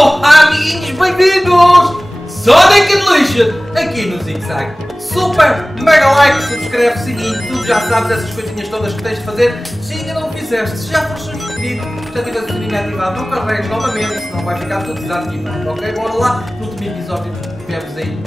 Olá amiguinhos, bem-vindos! Sonic Unleashed, aqui no Zig Zag. Super, mega like, subscreve, sininho, tudo já sabes, essas coisinhas todas que tens de fazer. Se ainda não fizeste, se já foste subscrito, já tiveste o sininho ativado, não carregues novamente, senão vai ficar tudo desativado, ok? Bora lá, no último episódio tivemos aí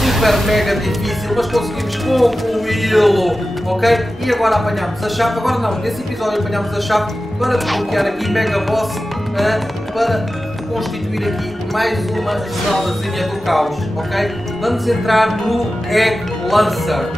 super mega difícil, mas conseguimos concluí-lo, ok? E agora apanhamos a chave, agora não, nesse episódio apanhamos a chave para desbloquear aqui Mega Boss uh, para constituir aqui mais uma estaldazinha do caos, ok? Vamos entrar no Egg Lancer.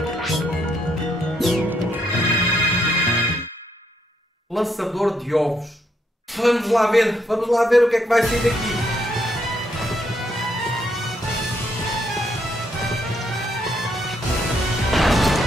Lançador de ovos. Vamos lá ver, vamos lá ver o que é que vai sair daqui.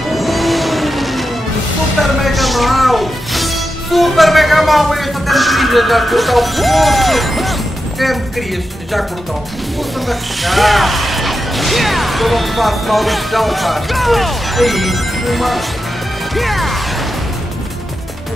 Uh, super mega mal! Super mega mal esta cantilha já cortar o pescoço! Me querias já pescoço anda a chegar! Não te faço mal deste chão, pá! Aí, uma...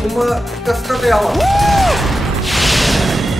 Uma cascadela!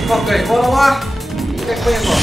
Ok, bora lá! O que é que vem agora?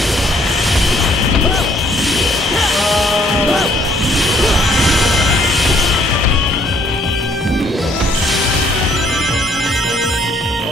Ah...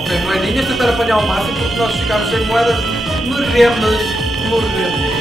Ok, moedinhas, tentar apanhar o máximo porque nós ficamos sem moedas, morremos, morremos.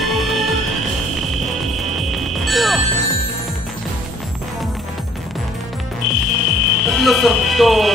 Ele acertou.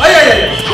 Ai ai ai!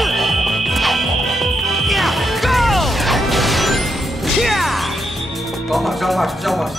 Levaste, já levaste.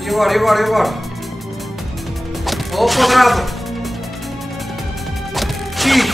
E agora, e agora, e agora? Ó, quadrado! X!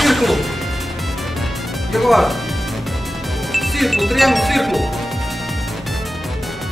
Círculo! E agora? Círculo, triângulo, círculo!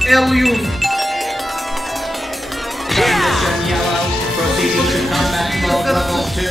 L e U! Transition yellow. Proceed to combat mode level 2.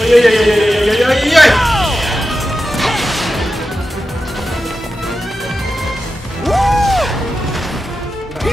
Ai ai ai ai ai ai ai ai ai!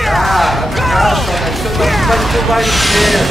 cá, anda cá, Sonic. Seu tamanho vai ser vai ser.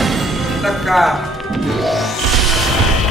Anda cá.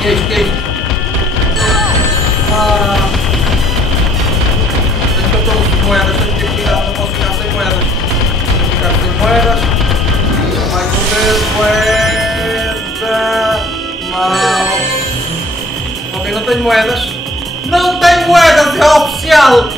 Que isso, que Deixa eu estou sem moedas, tenho que cuidado, não posso ficar sem moedas. Vou ficar sem moedas. Mais uma vez, moeda. Mal. Ok, não tenho moedas. Não tenho moedas, é oficial!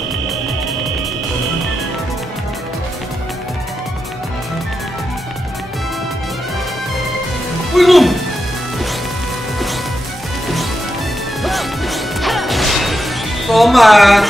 Toma!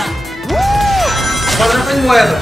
Agora já tenho moedas.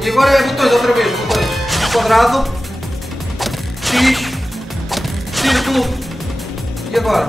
E agora é botões outra vez, botões. Quadrado. X. Círculo. E agora?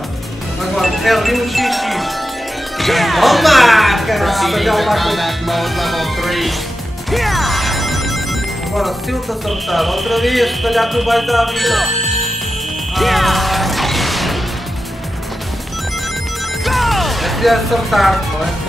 Agora, L, 1, X, X. Toma! Caramba, já 3. Agora, se eu te acertar outra vez, se calhar tu vais dar a vida. Ah. É que deve acertar, não é?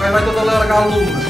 Vai, vai a largar a luma.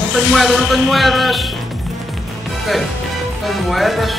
Não tenho moedas, não tenho moedas! Ok, tenho moedas.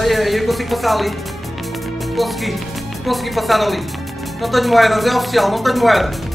Ai, ai, eu consigo passar ali. Consegui. Consegui passar ali. Não tenho moedas, é oficial, não tenho moedas.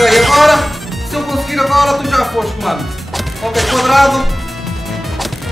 Ok, agora, se eu conseguir agora, tu já foste, mano. Ok, quadrado.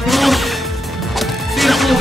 Cruz. Círculo.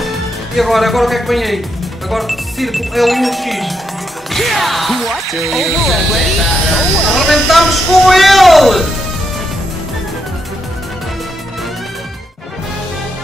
E agora, agora o que é que vem aí? Agora, círculo, L e um X. Do you sense that? Arrebentamos com ele!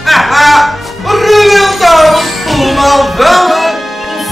Ah, ah! Arrebentamos pelo malvão!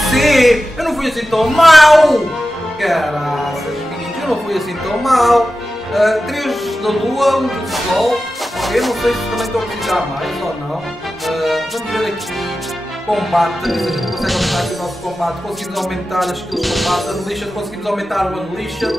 C! Eu não fui assim tão mal! Eu não fui assim tão mal! Ah, três da lua, um do sol. Ok, não sei se também estou a precisar mais ou não. Ah, vamos ver aqui. Combate, se a gente consegue aumentar aqui o nosso combate. Conseguimos aumentar as skills de combate. Unleashed, conseguimos aumentar o Unleashed.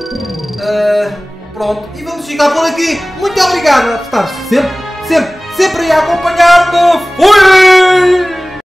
Ah, Pronto, e vamos ficar por aqui. Muito obrigado por estar sempre, sempre, sempre aí a acompanhar-me.